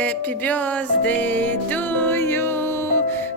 Happy birthday to you.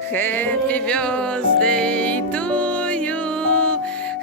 Happy birthday to you.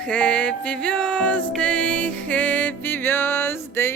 Happy birthday, happy birthday,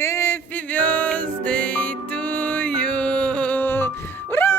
happy birthday to you. Ура!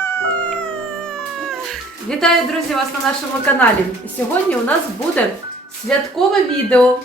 Вітаю, друзі, вас на нашому каналі. Сьогодні у нас буде святкове відео,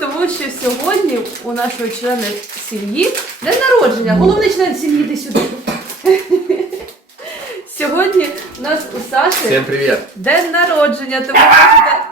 тому що сьогодні у нашого члена сім'ї день народження. Головний член сім'ї йди сюди. Сьогодні у нас у Саші Всем привет! день народження, тому можете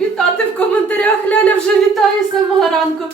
вітати в коментарях. Ляля вже вітає з самого ранку.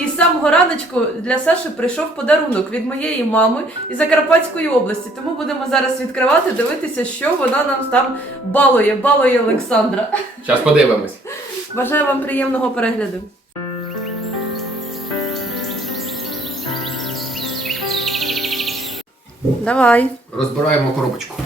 І з самого раночку для Саші прийшов подарунок від моєї мами із Закарпатської області. Тому будемо зараз відкривати, дивитися, що вона нам там балує, балує Олександра. Зараз подивимось. Бажаю вам приємного перегляду. Давай. Розбираємо коробочку.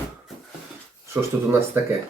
Що ж тут у нас таке?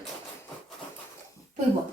Пиво.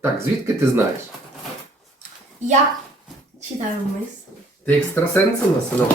Так, звідки ти знаєш? Я читаю мис. Ти екстрасенс у нас, синок?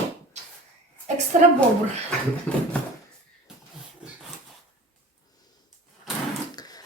Екстра бобр.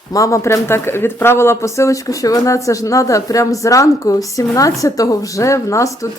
Мама прям так відправила посилочку, що вона це ж треба прям зранку, 17-го вже в нас тут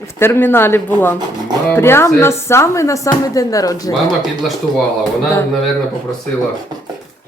в терміналі була. Мама, Прям це- на самий на самий день народження. Мама підлаштувала. Вона, Так. мабуть, попросила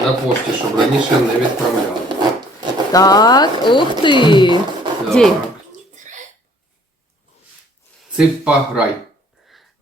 на пошті, щоб раніше не відправляли. Так, ух ти. Дій. Так. Ципа грай.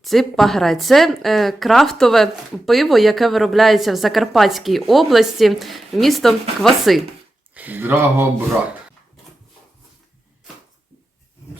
Ципа грай. Це е, крафтове пиво, яке виробляється в Закарпатській області, місто Кваси. Драгобрат.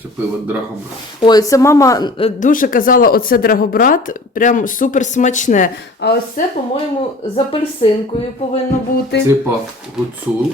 Це пиво Драгобрат. Ой, це мама е, дуже казала, оце драгобрат, прям супер смачне. А ось це, по-моєму, з апельсинкою повинно бути. Ципа гуцул.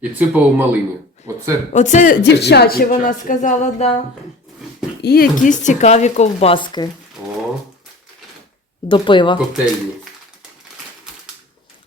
І ципа у малині. Оце Оце дівчачі, дівчачі. вона сказала, да. І якісь цікаві ковбаски О, до пива. коктейльні.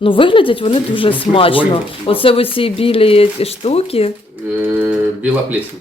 Ну, виглядять вони дуже Ну, смачно. Оце оці білі ті штуки. Е, біла плесень.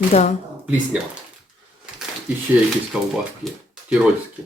Да. Плісня. І ще якісь ковбаски. Тірольські.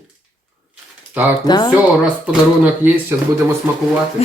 Так, ну Так. все, раз подарунок є, зараз будемо смакувати.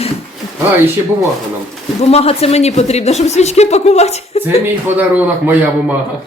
А, і ще бумага нам. Бумага це мені потрібна, щоб свічки пакувати. Це мій подарунок, моя бумага.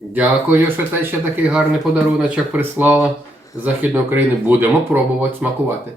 Дякую, що ти ще такий гарний подаруночок прислала з Західної України. Будемо пробувати смакувати.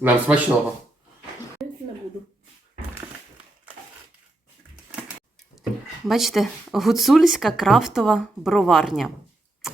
Нам смачного. Бачите, гуцульська крафтова броварня.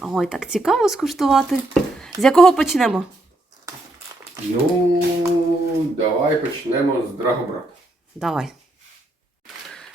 Ой, так цікаво скуштувати. З якого почнемо? Ну, давай почнемо з Драгобрата. Давай.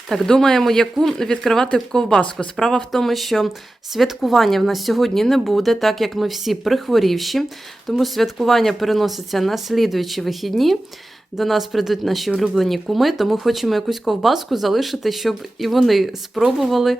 Так, думаємо, яку відкривати ковбаску. Справа в тому, що святкування в нас сьогодні не буде, так як ми всі прихворівші. Тому святкування переноситься на слідуючі вихідні. До нас прийдуть наші улюблені куми, тому хочемо якусь ковбаску залишити, щоб і вони спробували.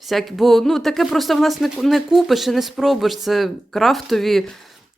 Всякі, бо ну, таке просто в нас не, не купиш і не спробуєш. Це крафтові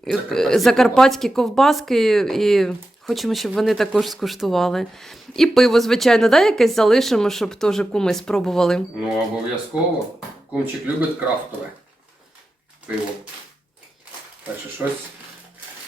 е, Закарпатські закарпатські ковбаски, і хочемо, щоб вони також скуштували. І пиво, звичайно, да, якесь залишимо, щоб теж куми спробували. Ну, обов'язково. Кумчик любить крафтове пиво. Так що щось,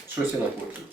щось я накрутив.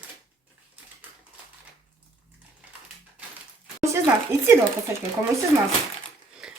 Комусь із нас. І ці два кусочки, комусь із нас.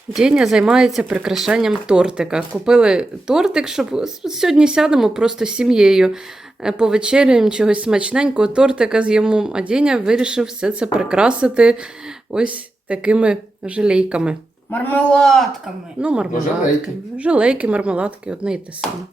Дєня займається прикрашанням тортика. Купили тортик, щоб сьогодні сядемо просто з сім'єю. Е, Повечеряємо чогось смачненького тортика з'їмо, а Дєня вирішив все це прикрасити ось такими желейками. Мармеладками. Ну, мармеладки. желейки. Желейки, мармеладки, одне і те саме.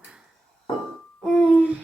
М,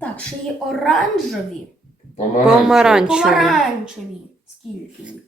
Так, ще є оранжеві. Помаранчеві. Помаранчеві. Скільки їх?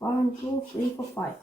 One, two, three, four, five.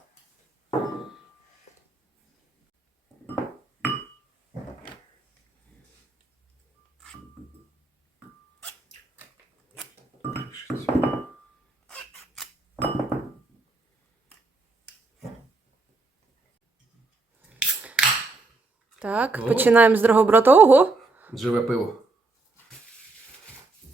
Так, О. починаємо з Драгобрата. Ого! Живе пиво.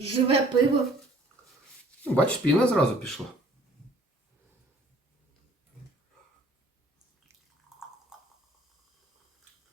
Живе пиво. Ну, Бачиш, піна зразу пішла.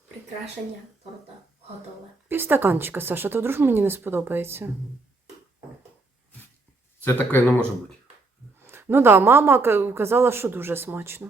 Прикрашення торта готове. Півстаканчика, Саша, то вдруг мені не сподобається. Це таке не може бути. Ну так, да, мама ка- казала, що дуже смачно.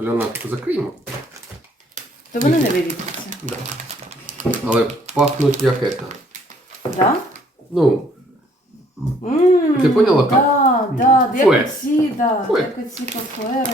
Альона, закриємо. То вони не вивітряться. Да. Але пахнуть як это. Да? Ну, Ти поняла, як? Да, да, Фуе. як оці, да, Фуе. як оці фуери.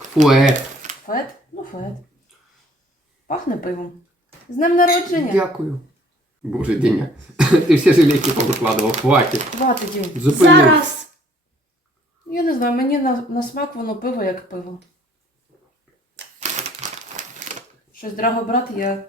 фуе. Фет? Ну, фет. Пахне пивом. З днем народження. Дякую. Боже, Деня, ти всі жилейки повикладував, хватить. Хватить. Дім. Зупини. Зараз. Я не знаю, мені на, на смак воно пиво як пиво. Щось драго брат, я.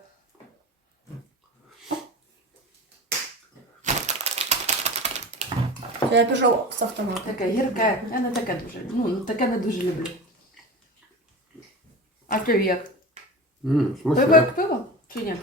Це я пішов з автомата. Таке гірке. Я не таке дуже. Ну, таке не дуже люблю. А ти як? Ммм, Пиво як пиво? Чи ні?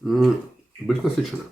Ммм, більш насичено.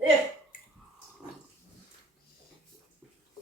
Е.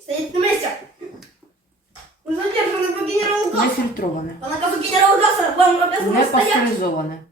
Стоїть на місці. Ви задержаны по генералу Не Гасса. Фільтроване. По наказу генерала Гасса вам обязаны Не стоять. пастеризоване.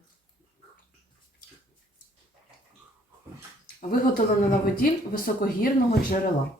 Виготовлене на воді високогірного джерела.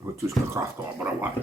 Гуцульська крафтова брава.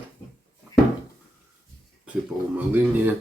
Типу у малині.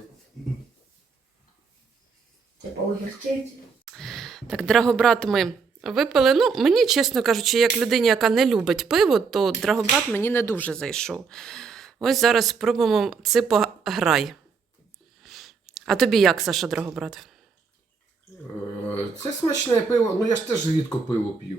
Це по огірчиці. Так, Драгобрат ми випили. Ну, мені, чесно кажучи, як людині, яка не любить пиво, то Драгобрат мені не дуже зайшов. Ось зараз спробуємо ципо грай. А тобі як, Саша, Драгобрат? Е, Це смачне пиво, ну я ж теж рідко пиво п'ю.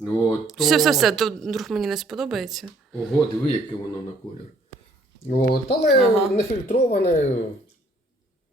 От, то... Все, все, все, то друг мені не сподобається. Ого, диви, яке воно на колір. От, але Ага. не фільтроване.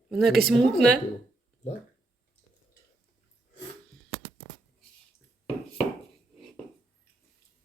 Воно якесь Непогане мутне. пиво, Да?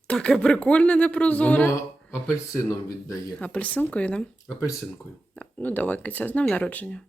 Таке прикольне, непрозоре. Воно апельсином віддає. Апельсинкою, да? Апельсинкою. Да. Ну, давай, Киця, з днем народження.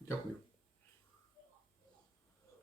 Дякую.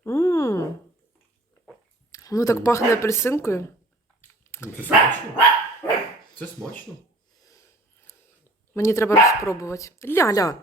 м Ну, так пахне апельсинкою. Ну, Це смачно. Це смачно. Мені треба розпробувати. Ля-ля.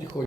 Тихо.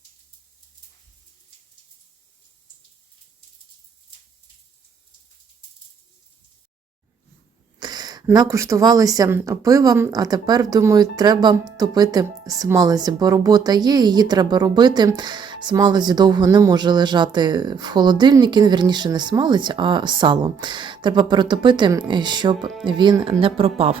Накуштувалися пива, а тепер, думаю, треба топити смалець, бо робота є, її треба робити. Смалець довго не може лежати в холодильнику, вірніше не смалець, а сало. Треба перетопити, щоб він не пропав.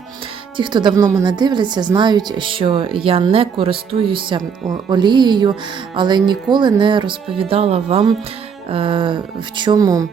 Ті, хто давно мене дивляться, знають, що я не користуюся олією, але ніколи не розповідала вам, е, в чому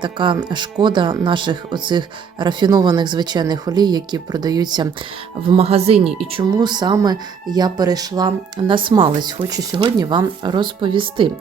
така шкода наших оцих рафінованих звичайних олій, які продаються в магазині. І чому саме я перейшла на смалець? Хочу сьогодні вам розповісти,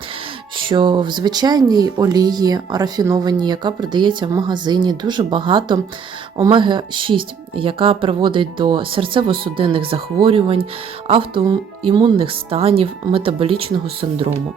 що в звичайній олії рафінованій, яка продається в магазині, дуже багато омега-6, яка приводить до серцево-судинних захворювань, автоімунних станів, метаболічного синдрому.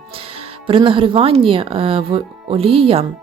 При нагріванні е, в олія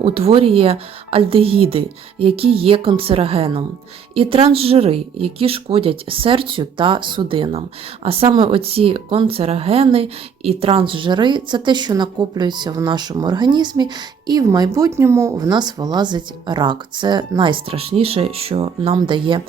утворює альдегіди, які є канцерогеном, і трансжири, які шкодять серцю та судинам. А саме оці канцерогени і трансжири це те, що накоплюється в нашому організмі, і в майбутньому в нас вилазить рак. Це найстрашніше, що нам дає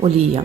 олія.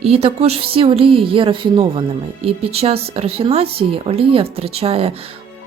І також всі олії є рафінованими. І під час рафінації олія втрачає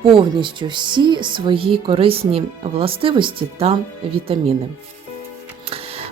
повністю всі свої корисні властивості та вітаміни.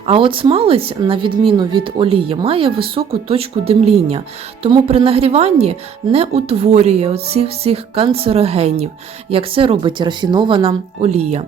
А от смалець, на відміну від олії, має високу точку димління, тому при нагріванні не утворює оцих всіх канцерогенів, як це робить рафінована олія.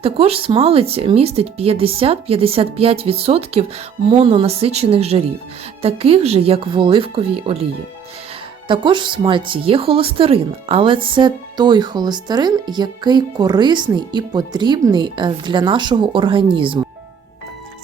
Також смалець містить 50-55% мононасичених жирів, таких же, як в оливковій олії. Також в смальці є холестерин, але це той холестерин, який корисний і потрібний е, для нашого організму.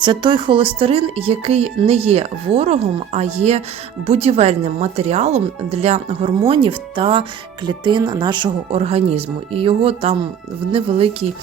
Це той холестерин, який не є ворогом, а є будівельним матеріалом для гормонів та клітин нашого організму, і його там в невеликій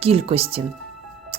кількості.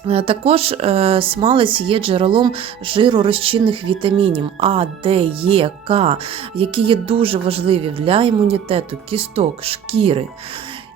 Е, Також е, смалець є джерелом жиророзчинних вітамінів А, Д, Е, К, які є дуже важливі для імунітету, кісток, шкіри.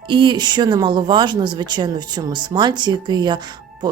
І що немаловажно, звичайно, в цьому смальці, який я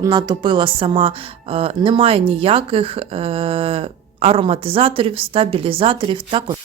натопила сама, е, немає ніяких ароматизаторів, стабілізаторів та кон-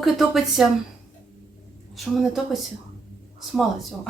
поки топиться. Що в мене топиться? Смалець. О.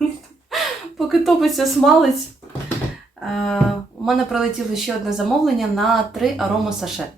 поки топиться смалець. Е, у мене прилетіло ще одне замовлення на три арома саше.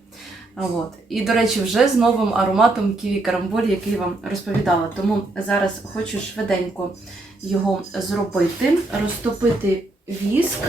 От. І, до речі, вже з новим ароматом ківі карамболь, який я вам розповідала. Тому зараз хочу швиденько його зробити, розтопити віск.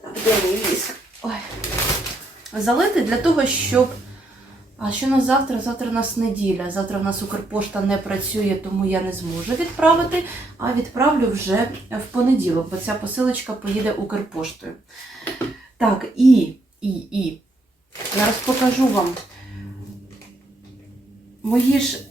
Так, де віск? Ой. Залити для того, щоб а що на завтра? Завтра у нас неділя. Завтра в нас Укрпошта не працює, тому я не зможу відправити, а відправлю вже в понеділок, бо ця посилочка поїде Укрпоштою. Так, і, і, і. Зараз покажу вам мої ж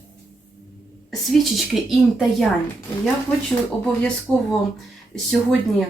свічечки інь та янь. Я хочу обов'язково сьогодні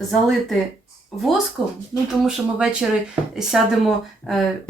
залити воском, ну тому що ми ввечері сядемо. Е,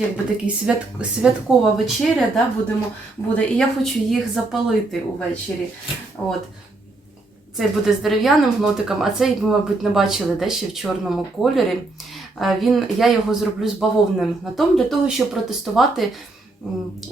якби такий свят, святкова вечеря, да, будемо, буде, і я хочу їх запалити увечері. От. Цей буде з дерев'яним гнотиком, а цей ви, мабуть, не бачили де ще в чорному кольорі. Він, я його зроблю з бавовним гнотом для того, щоб протестувати,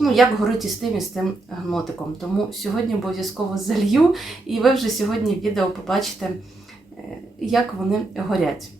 ну, як горить із тим і з тим гнотиком. Тому сьогодні обов'язково залью, і ви вже сьогодні в відео побачите, е, як вони горять.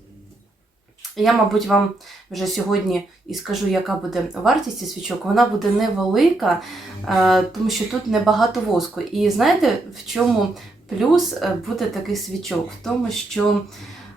Я, мабуть, вам вже сьогодні і скажу, яка буде вартість цих свічок. Вона буде невелика, е, тому що тут небагато воску. І знаєте, в чому плюс е, буде таких свічок? В тому, що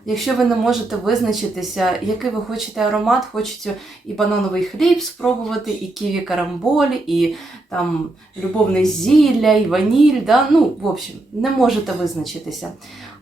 якщо ви не можете визначитися, який ви хочете аромат, хочете і банановий хліб спробувати, і ківі карамболь, і там любовне зілля, і ваніль. Да? Ну, в общем, не можете визначитися.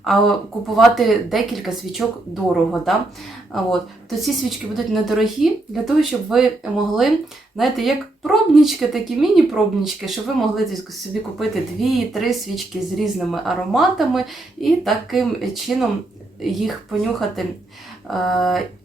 А купувати декілька свічок дорого, да? От. то ці свічки будуть недорогі для того, щоб ви могли, знаєте, як пробнічки, такі міні-пробнічки, щоб ви могли собі купити дві-три свічки з різними ароматами і таким чином їх понюхати. Е,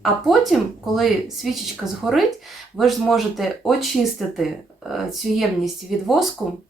А потім, коли свічечка згорить, ви ж зможете очистити е, цю ємність від воску.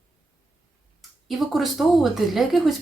І використовувати для якихось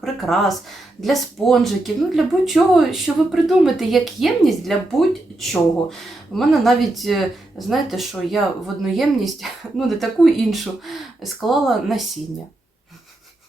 прикрас, для спонжиків, ну для будь-чого, що ви придумаєте, як ємність для будь-чого. У мене навіть, е, знаєте, що я в одну ємність, ну не таку іншу, склала насіння.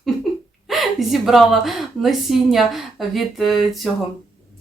Зібрала насіння від е, цього.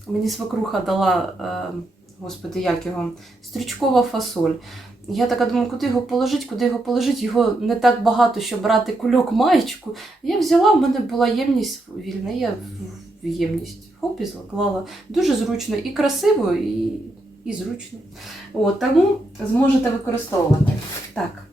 Мені свекруха дала, е, господи, як його, стрічкова фасоль. Я така думаю, куди його положити, куди його положити, його не так багато, щоб брати кульок маєчку. Я взяла, в мене була ємність вільна, я в- ємність хоп і заклала. Дуже зручно і красиво, і і зручно. От, тому зможете використовувати. Так,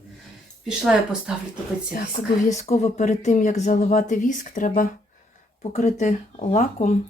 пішла я поставлю топитися. Так, обов'язково перед тим, як заливати віск, треба покрити лаком,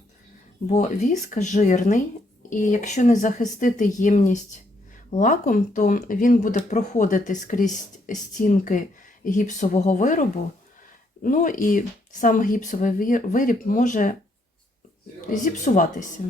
бо віск жирний, і якщо не захистити ємність лаком, то він буде проходити скрізь стінки гіпсового виробу. Ну і сам гіпсовий виріб може зіпсуватися.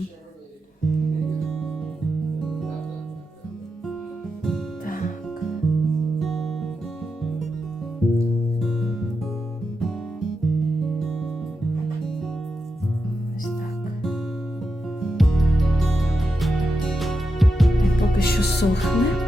І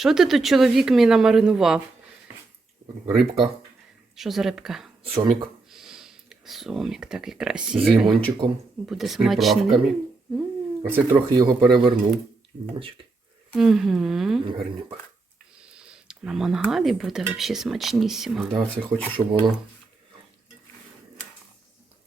що ти тут чоловік мій намаринував? Рибка, Що за рибка? сомік Сомік такий з красивий. лимончиком, Буде з приправками. смачний. Оце трохи його перевернув. Бачите, Угу. гарнюк. На мангалі буде взагалі смачнісімо. Да, це хочу, щоб воно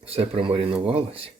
все промаринувалось.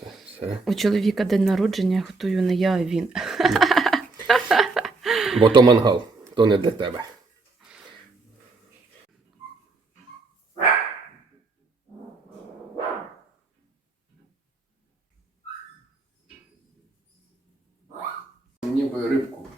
Це все. У чоловіка день народження готую не я, а він. Бо то мангал, то не для тебе. Мені би рибку.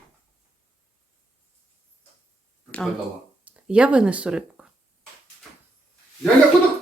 Я винесу рибку. Дядя, куди? Дядя!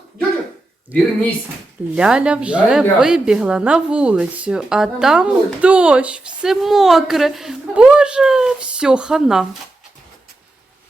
Вірнісь! Ляля вже Ляля. вибігла на вулицю, а Там там, дощ. все мокре. Боже, все, хана.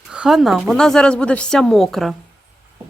Хана. Вона зараз буде вся мокра.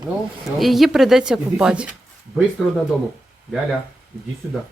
Ну, все. І її прийдеться Іди купати. сюди. Быстро додому. Ляля, иди сюда.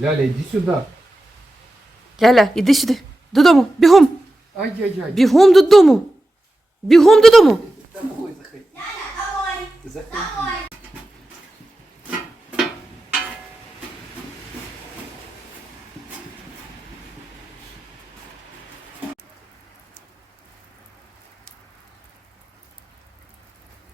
Ляля, иди сюда. Ляля, іди сюди. Додому. Бігом. Ай-яй-яй. Бігом додому. Бігом додому. Домой заходи. Заходи.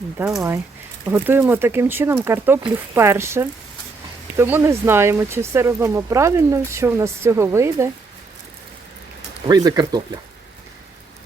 Давай. Готуємо таким чином картоплю вперше. Тому не знаємо, чи все робимо правильно, що в нас з цього вийде. Вийде картопля.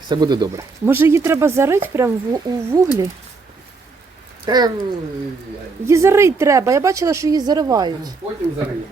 Все буде добре. Може, її треба зарити прямо в, у вуглі? Та, Її зарить треба. Я бачила, що її заривають. Потім зариємо.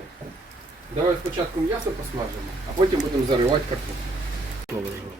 Давай спочатку м'ясо посмажимо, а потім будемо заривати картоплю.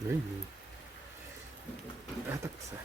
Ну, ні. А так все.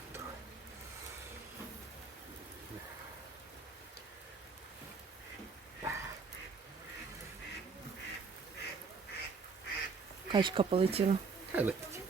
Качка полетіла. Хай летить.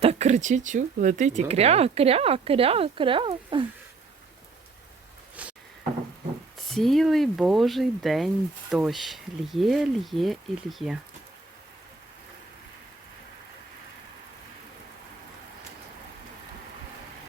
Так кричить, чу, летить і Ну, кря, кря, кря, кря. Цілий божий день дощ. Лє, лє і лє.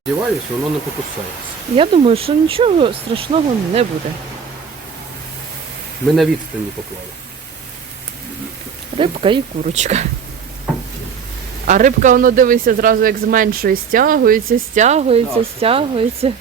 Сподіваюся, воно не покусається. Я думаю, що нічого страшного не буде. Ми на відстані поклали. Рибка і курочка. А рибка, воно дивися, зразу як зменшує, стягується, стягується, стягується.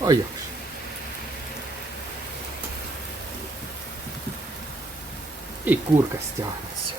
А як ж? І курка стягнеться.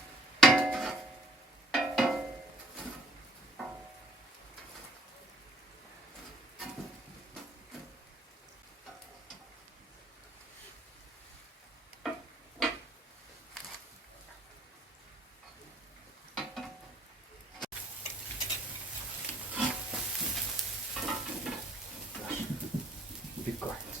Пікається.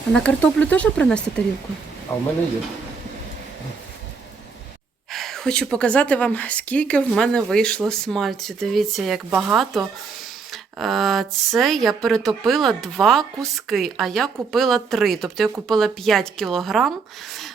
А на картоплю теж принести тарілку? А в мене є. Хочу показати вам, скільки в мене вийшло смальцю. Дивіться, як багато. Е, Це я перетопила два куски, а я купила три. Тобто я купила 5 кілограм.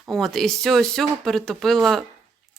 От, і з цього всього перетопила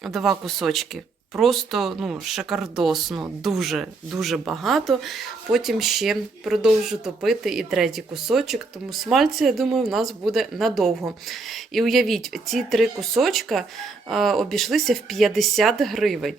два кусочки. Просто ну, шикардосно, дуже дуже багато. Потім ще продовжу топити і третій кусочок, тому смальця, я думаю, в нас буде надовго. І уявіть, ці три кусочка а, обійшлися в 50 гривень.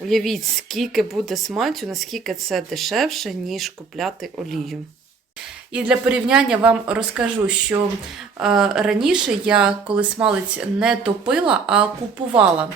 Уявіть, скільки буде смальцю, наскільки це дешевше, ніж купляти олію. І для порівняння вам розкажу, що е, раніше я, коли смалець не топила, а купувала,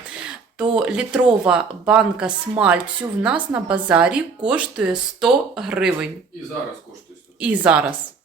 то літрова банка смальцю в нас на базарі коштує 100 гривень. І зараз коштує 100. І зараз.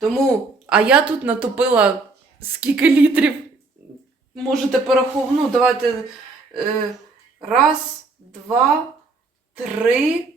Тому, а я тут натопила скільки літрів. Можете порахувати. Ну, давайте. Е, раз, два, три.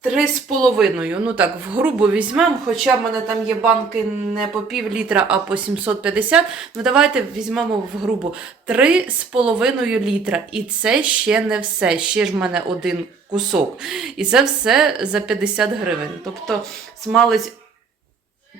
Три з половиною. Ну так, в грубо візьмемо, хоча в мене там є банки не по пів літра, а по 750. Ну давайте візьмемо в грубо. Три з половиною літра. І це ще не все. Ще ж в мене один кусок. І це все за 50 гривень. Тобто смалець,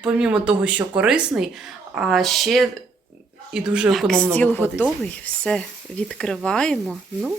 помімо того, що корисний, а ще і дуже економно стіл виходить. готовий, все відкриваємо. Ну,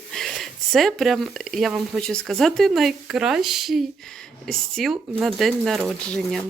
це прям, я вам хочу сказати, найкращий стіл на день народження.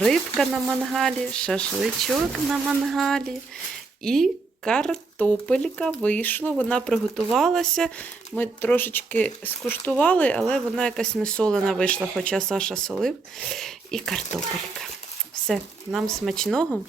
Рибка на мангалі, шашличок на мангалі і картопелька вийшла. Вона приготувалася. Ми трошечки скуштували, але вона якась не солена вийшла, хоча Саша солив. І картопелька. Все, нам смачного.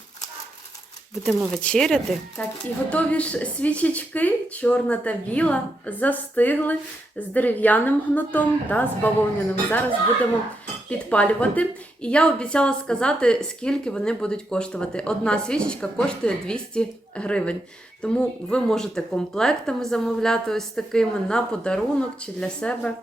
Будемо вечеряти. Так, і готові ж свічечки, чорна та біла, застигли з дерев'яним гнотом та з бавовняним. Зараз будемо підпалювати. І я обіцяла сказати, скільки вони будуть коштувати. Одна свічечка коштує 200 гривень. Тому ви можете комплектами замовляти ось такими на подарунок чи для себе.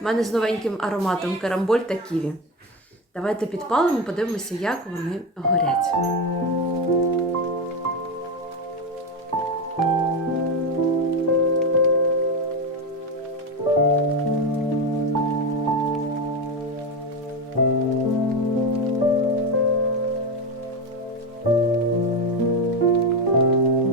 У мене з новеньким ароматом карамболь та ківі. Давайте підпалимо, подивимося, як вони горять.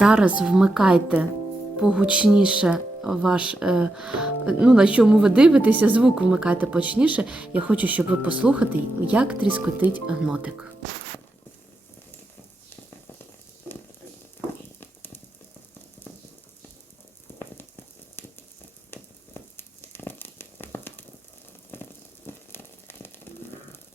Зараз вмикайте погучніше ваш, е, ну, на чому ви дивитеся, звук вмикайте почніше. Я хочу, щоб ви послухати, як тріскотить гнотик.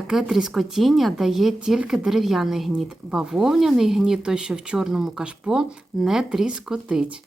Таке тріскотіння дає тільки дерев'яний гніт. Бавовняний гніт, той, що в чорному кашпо, не тріскотить.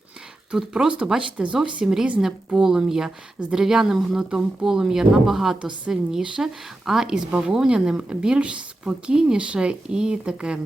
Тут просто, бачите, зовсім різне полум'я. З дерев'яним гнотом полум'я набагато сильніше, а із бавовняним більш спокійніше і таке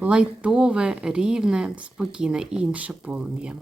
лайтове, рівне, спокійне, інше полум'я.